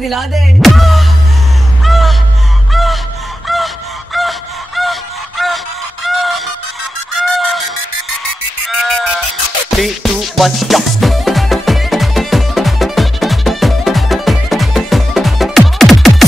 दिला दे Three, two, one, jump.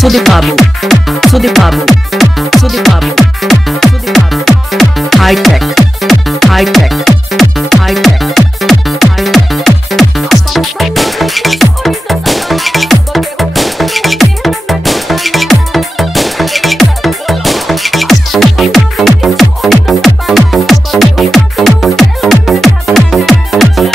Sude Pablo, Sude Pablo, High tech, high tech,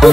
DJ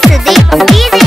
Sudeep, DJ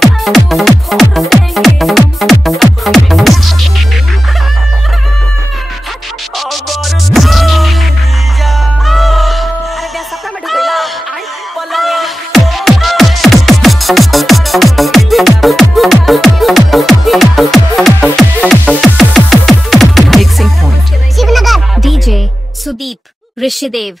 Mixing point. Shivnagar. DJ Sudeep Rishidev